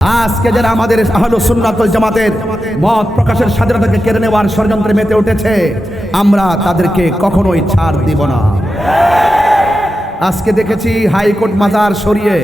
আজকে যারা আমাদের আহল সুন্নাতুল জামাতের মত প্রকাশের স্বাধীনতাকে কেড়ে নেওয়ার ষড়যন্ত্রে মেতে উঠেছে, আমরা তাদেরকে কখনোই ছাড় দিব না। আজকে দেখেছি হাইকোর্ট মাজার সরিয়ে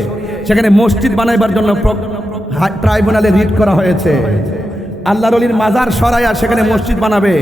সেখানে মসজিদ বানাইবার জন্য ট্রাইব্যুনালে রিট করা হয়েছে। আল্লাহ রলির মাজার সরাইয়া সেখানে মসজিদ বানাবে।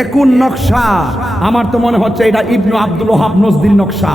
একুন নকশা? আমার তো মনে হচ্ছে এটা ইবনু আব্দুল ওহাব নজদির নকশা।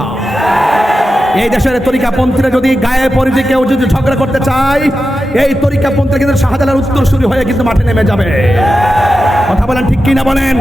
এই দেশের তরিকাপন্থীরা যদি গায়ে পরিধি কেউ যদি ঝগড়া করতে চায়, এই তরিকাপন্থীরা কিন্তু শাহজালার উত্তর শুরু হয়ে কিন্তু মাঠে নেমে যাবে। কথা বলেন ঠিক কি না বলেন?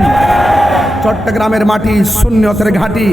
চট্টগ্রামের মাটি শূন্যতের ঘাটি,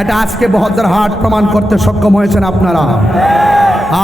এটা আজকে বহদ্দার হাট প্রমাণ করতে সক্ষম হয়েছেন আপনারা।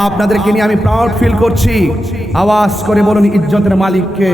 আপনাদেরকে নিয়ে আমি প্রাউড ফিল করছি। আওয়াজ করে বলুন ইজ্জতের মালিককে।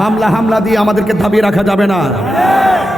মামলা হামলা দিয়ে আমাদেরকে দাবিয়ে রাখা যাবে না।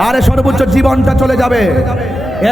আরে সর্বোচ্চ জীবনটা চলে যাবে।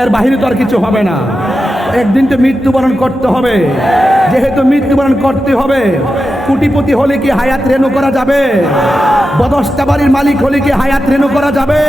এর বাহিরে তো আর কিছু হবে না। একদিন তো মৃত্যুবরণ করতে হবে। যেহেতু মৃত্যুবরণ করতে হবে, কোটিপতি হলে কি হায়াত রেনু করা যাবে। বদস্তা বাড়ির মালিক হলে কি হায়াত রেনু করা যাবে।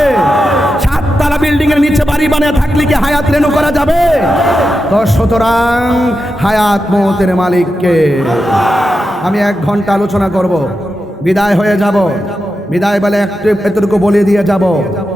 সাততলা বিল্ডিং এর নিচে বাড়ি বানিয়ে থাকলে কি হায়াত রেনু করা যাবে? তো সুতরাং হায়াত মতের মালিককে আমি এক ঘণ্টা আলোচনা করব। বিদায় হয়ে যাব। বিদায় বলে একটু এতটুকু বলে দিয়ে যাব।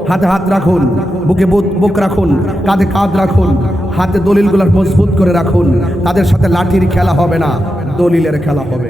হাতে হাত রাখুন, বুকে বুক রাখুন, কাঁধে কাঁধ রাখুন, হাতে দলিলগুলো মজবুত করে রাখুন। তাদের সাথে লাঠির খেলা হবে না, দলিলের খেলা হবে।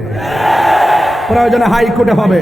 প্রয়োজনে হাইকোর্টে হবে,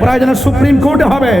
প্রয়োজনে সুপ্রিম কোর্টে হবে,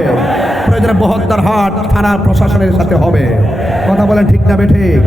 প্রয়োজনে বহদ্দার হাট থানা প্রশাসনের সাথে হবে। কথা বলেন ঠিক না বেঠিক